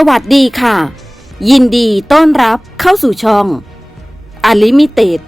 สวัสดีค่ะ ยินดีต้อนรับเข้าสู่ช่องอลิมิเต็ด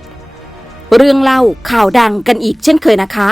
เรื่องเล่าข่าวดังกันอีกเช่นเคยนะคะ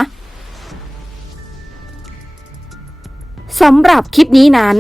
สำหรับคลิปนี้นั้น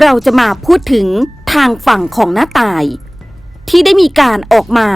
เราจะมาพูดถึงทางฝั่งของน้าตาย ที่ได้มีการออกมา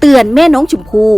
เตือนแม่น้องชมพู่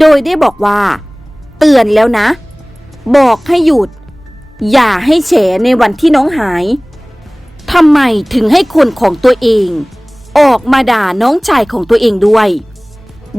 โดยได้บอกว่า เตือนแล้วนะ บอกให้หยุด อย่าให้แฉในวันที่น้องหาย ทำไมถึงให้คนของตัวเอง ออกมาด่าน้องชายของตัวเองด้วย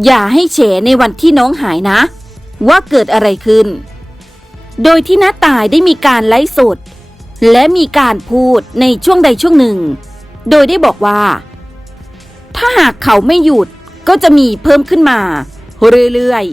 อย่าให้เฉในวันที่น้องหายนะ ว่าเกิดอะไรขึ้น โดยที่น้าตายได้มีการไลฟ์สด และมีการพูดในช่วงใดช่วงหนึ่ง โดยได้บอกว่า ถ้าหากเขาไม่หยุดก็จะมีเพิ่มขึ้นมาเรื่อย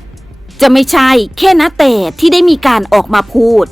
ๆ จะไม่ใช่แค่นาแต่ที่ได้มีการออกมาพูด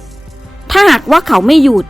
ถ้าหากว่าเขาไม่หยุด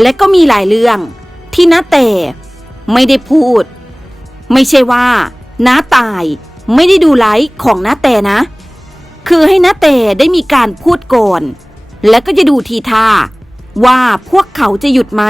และก็มีหลายเรื่องที่น้าแต่ไม่ได้พูด ไม่ใช่ว่าน้าตายไม่ได้ดูไลฟ์ของน้าแต่นะ คือให้น้าแต่ได้มีการพูดก่อน แล้วก็จะดูทีท่าว่าพวกเขาจะหยุดไหม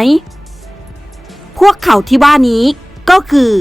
พวกเขาที่ว่านี้ก็คือ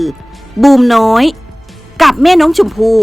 บูมน้อย กับแม่น้องชมพู่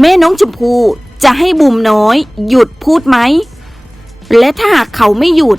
แม่น้องชมพู่จะให้บูมน้อย หยุดพูดไหม และถ้าหากเขาไม่หยุด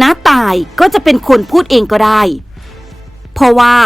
น้าตายก็จะเป็นคนพูดเองก็ได้ เพราะว่า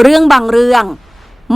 เรื่องบางเรื่อง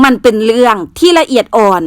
มันเป็นเรื่องที่ละเอียดอ่อน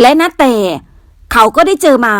และน้าแต่เขาก็ได้เจอมา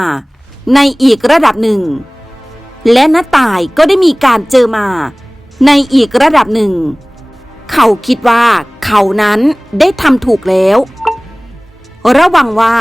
ในอีกระดับหนึ่ง และน้าตายก็ได้มีการเจอมาในอีกระดับหนึ่ง เขาคิดว่าเขานั้นได้ทำถูกแล้ว ระวังว่า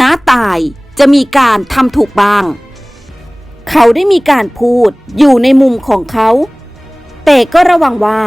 น้าตายจะมีการทำถูกบ้าง เขาได้มีการพูดอยู่ในมุมของเขา แต่ก็ระวังว่า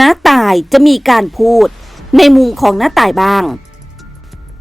น้าตายจะมีการพูดในมุมของน้าตายบ้าง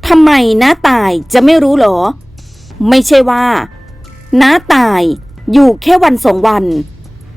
ทำไมน้าตายจะไม่รู้หรอ ไม่ใช่ว่าน้าตายอยู่แค่วันสองวัน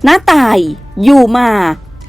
น้าตายอยู่มา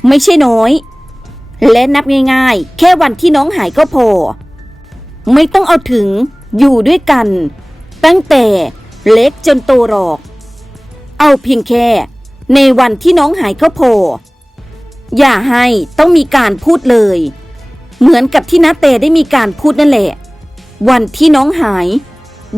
ไม่ใช่น้อย และนับง่ายๆ แค่วันที่น้องหายก็พอ ไม่ต้องเอาถึงอยู่ด้วยกัน ตั้งแต่เล็กจนโตหรอก เอาเพียงแค่ ในวันที่น้องหายก็พออย่าให้ต้องมีการพูดเลย เหมือนกับที่นาเตได้มีการพูดนั่นแหละ วันที่น้องหาย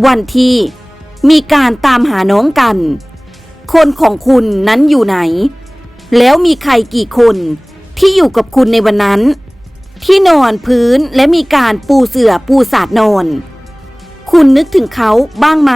วันที่มีการตามหาน้องกัน คนของคุณนั้นอยู่ไหน แล้วมีใครกี่คนที่อยู่กับคุณในวันนั้น ที่นอนพื้นและมีการปูเสื่อปูสาดนอน คุณนึกถึงเขาบ้างไหม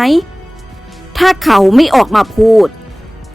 ถ้าเขาไม่ออกมาพูด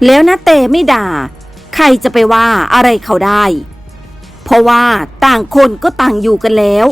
แล้วนะเตไม่ด่า ใครจะไปว่าอะไรเขาได้ เพราะว่าต่างคนก็ต่างอยู่กันแล้ว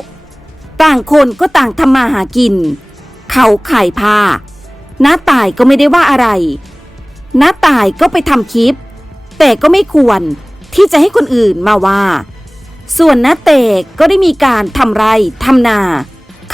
ต่างคนก็ต่างทำมาหากิน เขาขายผ้าน้าตายก็ไม่ได้ว่าอะไรน้าตายก็ไปทำคลิป แต่ก็ไม่ควรที่จะให้คนอื่นมาว่า ส่วนน้าเตก็ได้มีการทำไรทำนา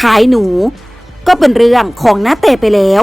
ขายหนู ก็เป็นเรื่องของน้าเตไปแล้ว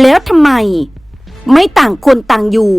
แล้วทำไม ไม่ต่างคนต่างอยู่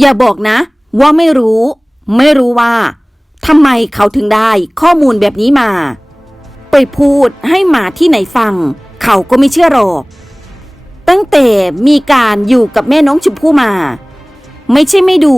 อย่าบอกนะ ว่าไม่รู้ ไม่รู้ว่าทำไมเขาถึงได้ข้อมูลแบบนี้มา ไปพูดให้หมาที่ไหนฟัง เขาก็ไม่เชื่อหรอก ตั้งแต่มีการอยู่กับแม่น้องชมพู่มา ไม่ใช่ไม่ดู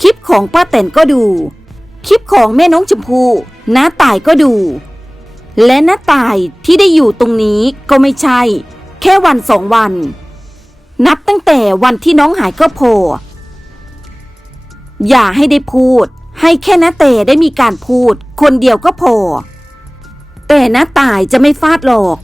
คลิปของป้าแตนก็ดู คลิปของแม่น้องชมพู่น้าตายก็ดู และน้าตายที่ได้อยู่ตรงนี้ก็ไม่ใช่ แค่วันสองวัน นับตั้งแต่วันที่น้องหายก็พอ อย่าให้ได้พูด ให้แค่นาเตได้มีการพูด คนเดียวก็พอ แต่น้าตายจะไม่ฟาดหรอก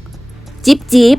จิบจิบ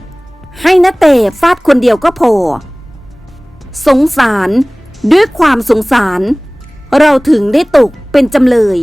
ให้นาเตฟาดคนเดียวก็พอ สงสาร ด้วยความสงสาร เราถึงได้ตกเป็นจำเลย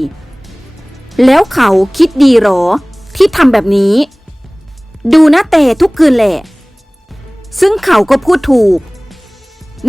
แล้วเขาคิดดีหรอ ที่ทำแบบนี้ ดูน้าเตทุกคืนแหละ ซึ่งเขาก็พูดถูก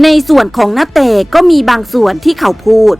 ในส่วนของน้าเตก็มีบางส่วนที่เขาพูด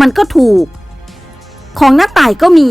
มันก็ถูก ของน้าต่ายก็มี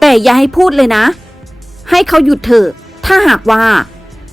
แต่อย่าให้พูดเลยนะ ให้เขาหยุดเถอะ ถ้าหากว่า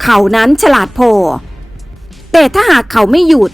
เขานั้นฉลาดพอ แต่ถ้าหากเขาไม่หยุด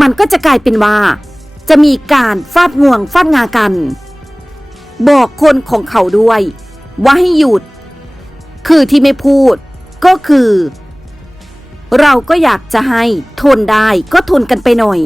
มันก็จะกลายเป็นว่า จะมีการฟาดงวงฟาดงากัน บอกคนของเขาด้วย ว่าให้หยุด คือที่ไม่พูด ก็คือ เราก็อยากจะให้ทนได้ก็ทนกันไปหน่อย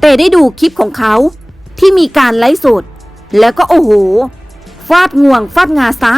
แต่ได้ดูคลิปของเขาที่มีการไลฟ์สดแล้วก็โอ้โห ฟาดงวงฟาดงาซะ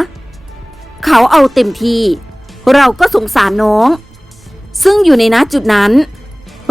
เขาเอาเต็มที เราก็สงสารน้อง ซึ่งอยู่ในณจุดนั้น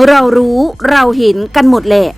เรารู้เราเห็นกันหมดแหละ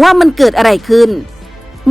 ว่ามันเกิดอะไรขึ้น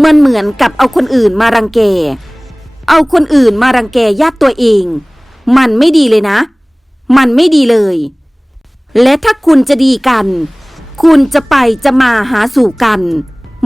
มันเหมือนกับเอาคนอื่นมารังแก เอาคนอื่นมารังแกญาติตัวเอง มันไม่ดีเลยนะ มันไม่ดีเลย และถ้าคุณจะดีกัน คุณจะไปจะมาหาสู่กัน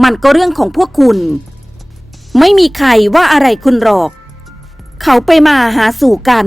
มันก็เรื่องของพวกคุณ ไม่มีใครว่าอะไรคุณหรอก เขาไปมาหาสู่กัน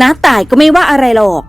น้าตายก็ไม่ว่าอะไรหรอก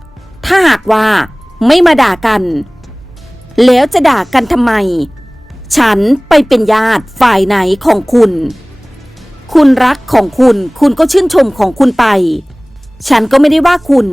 ถ้าหากว่าไม่มาด่ากัน แล้วจะด่ากันทำไม ฉันไปเป็นญาติฝ่ายไหนของคุณ คุณรักของคุณ คุณก็ชื่นชมของคุณไป ฉันก็ไม่ได้ว่าคุณ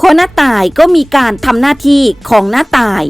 เพราะหน้าตายก็มีการทำหน้าที่ของหน้าตาย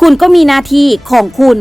คุณก็มีหน้าที่ของคุณ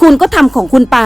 คุณก็ทำของคุณไป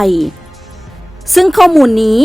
ซึ่งข้อมูลนี้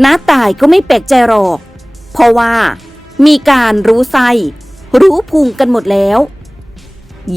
หน้าตายก็ไม่แปลกใจหรอก เพราะว่ามีการรู้ไส้รู้พุงกันหมดแล้ว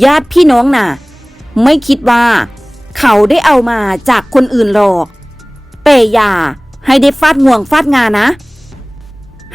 ญาติพี่น้องน่ะ ไม่คิดว่า เขาได้เอามาจากคนอื่นหรอกแต่อย่าให้ได้ฟาดงวงฟาดงานะ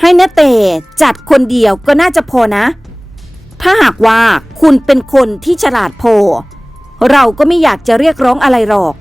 ให้นาเตจัดคนเดียวก็น่าจะพอนะ ถ้าหากว่าคุณเป็นคนที่ฉลาดพอ เราก็ไม่อยากจะเรียกร้องอะไรหรอก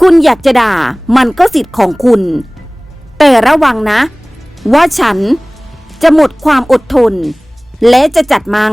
คุณอยากจะด่ามันก็สิทธิ์ของคุณ แต่ระวังนะ ว่าฉันจะหมดความอดทน และจะจัดมัง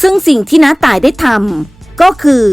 ซึ่งสิ่งที่น้าตายได้ทำก็คือ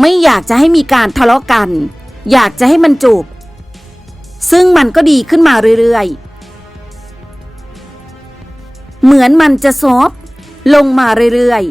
ไม่อยากจะให้มีการทะเลาะกัน อยากจะให้มันจบซึ่งมันก็ดีขึ้นมาเรื่อยๆ เหมือนมันจะซอฟ ลงมาเรื่อย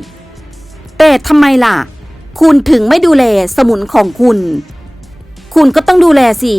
ๆ แต่ทำไมล่ะ คุณถึงไม่ดูแลสมุนของคุณ คุณก็ต้องดูแลสิ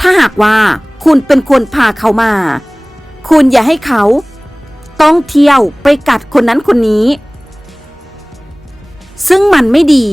ถ้าหากว่าคุณเป็นคนพาเขามา คุณอย่าให้เขา ต้องเที่ยวไปกัดคนนั้นคนนี้ ซึ่งมันไม่ดี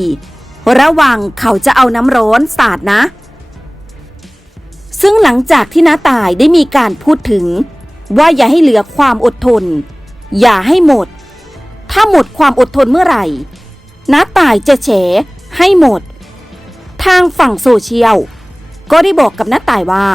ระวังเขาจะเอาน้ำร้อนสาดนะ ซึ่งหลังจากที่น้าตายได้มีการพูดถึง ว่าอย่าให้เหลือความอดทน อย่าให้หมด ถ้าหมดความอดทนเมื่อไหร่น้าตายจะแฉให้หมด ทางฝั่งโซเชียล ก็ได้บอกกับน้าตายว่า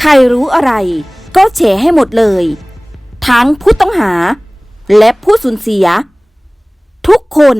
ใครรู้อะไรก็แฉให้หมดเลย ทั้งผู้ต้องหา และผู้สูญเสีย ทุกคน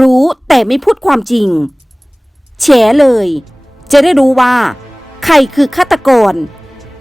รู้แต่ไม่พูดความจริงแฉเลย จะได้รู้ว่า ใครคือฆาตกร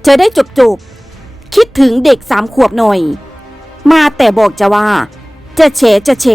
จะได้จบจบๆคิดถึงเด็กสามขวบหน่อย มาแต่บอกจะว่า จะแฉจะแฉ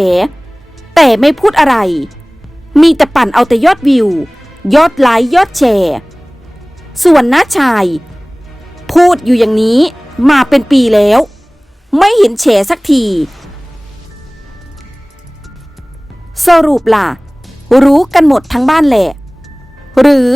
แต่ไม่พูดอะไร มีแต่ปั่นเอาแต่ยอดวิว ยอดไลค์ยอดแชร์ ส่วนน้าชาย พูดอยู่อย่างนี้มาเป็นปีแล้ว ไม่เห็นแฉสักที สรุปล่ะ รู้กันหมดทั้งบ้านแหละ หรือ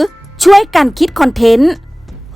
ช่วยกันคิดคอนเทนต์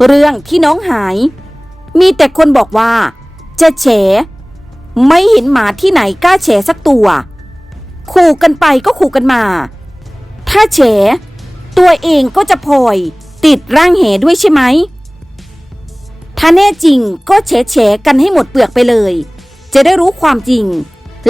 เรื่องที่น้องหาย มีแต่คนบอกว่าจะแฉ ไม่เห็นหมาที่ไหนกล้าแฉสักตัว ขู่กันไปก็ขู่กันมา ถ้าแฉตัวเองก็จะพลอย ติดร่างแหด้วยใช่ไหม ถ้าแน่จริงก็แฉแฉกันให้หมดเปลือกไปเลย จะได้รู้ความจริง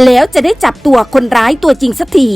แล้วจะได้จับตัวคนร้ายตัวจริงสักที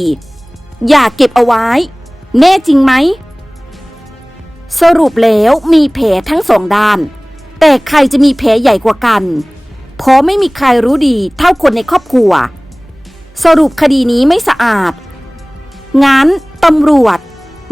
อย่าเก็บเอาไว้ แน่จริงไหม สรุปแล้วมีแผลทั้งสองด้าน แต่ใครจะมีแผลใหญ่กว่ากัน เพราะไม่มีใครรู้ดีเท่าคนในครอบครัว สรุปคดีนี้ไม่สะอาด งั้นตำรวจ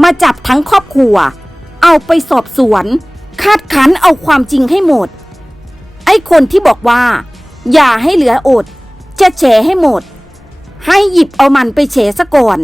มาจับทั้งครอบครัว เอาไปสอบสวน คาดคั้นเอาความจริงให้หมด ไอ้คนที่บอกว่า อย่าให้เหลืออด จะแฉให้หมด ให้หยิบเอามันไปแฉซะก่อน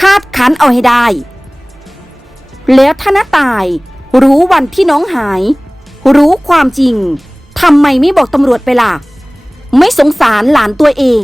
คาดคั้นเอาให้ได้ แล้วถ้าน้าตายรู้วันที่น้องหาย รู้ความจริง ทำไมไม่บอกตำรวจไปล่ะ ไม่สงสารหลานตัวเอง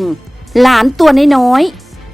หลานตัวน้อย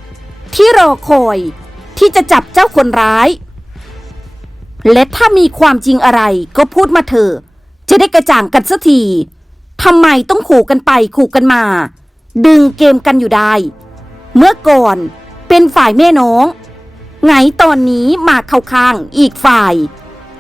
ๆที่รอคอยที่จะจับเจ้าคนร้าย และถ้ามีความจริงอะไรก็พูดมาเถอะจะได้กระจ่างกันสักทีทำไมต้องขู่กันไปขู่กันมา ดึงเกมกันอยู่ได้ เมื่อก่อนเป็นฝ่ายแม่น้อง ไงตอนนี้มาเข้าข้างอีกฝ่าย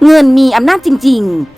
เงินมีอำนาจจริง ๆ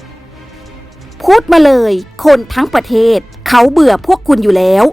พูดมาเลย คนทั้งประเทศ เขาเบื่อพวกคุณอยู่แล้ว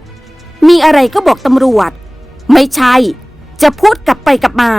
มีอะไรก็บอกตำรวจ ไม่ใช่ จะพูดกลับไปกลับมา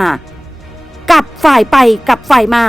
กลับฝ่ายไปกลับฝ่ายมา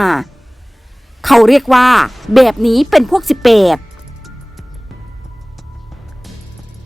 เขาเรียกว่า แบบนี้เป็นพวกสิบแปด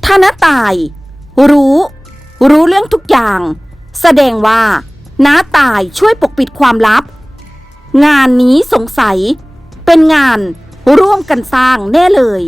ถ้านาตาย รู้ รู้เรื่องทุกอย่าง แสดงว่าน้าตายช่วยปกปิดความลับ งานนี้สงสัย เป็นงาน ร่วมกันสร้างแน่เลย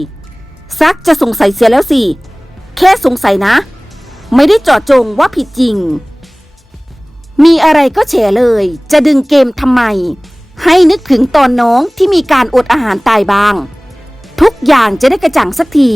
ซักจะสงสัยเสียแล้วสิ แค่สงสัยนะ ไม่ได้เจาะจงว่าผิดจริง มีอะไรก็แฉเลย จะดึงเกมทำไม ให้นึกถึงตอนน้องที่มีการอดอาหารตายบ้าง ทุกอย่างจะได้กระจ่างสักที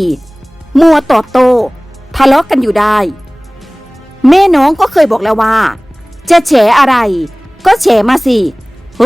มัวตอบโต้ทะเลาะกันอยู่ได้ แม่น้องก็เคยบอกแล้วว่า จะแฉอะไร ก็แฉมาสิ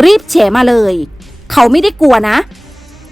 รีบแฉมาเลย เขาไม่ได้กลัวนะ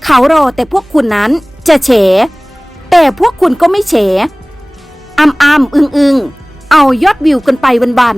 เขารอแต่พวกคุณนั้นจะเฉ แต่พวกคุณก็ไม่เฉอ้ำอ้ำอึงอึงเอายอดวิวกันไปวัน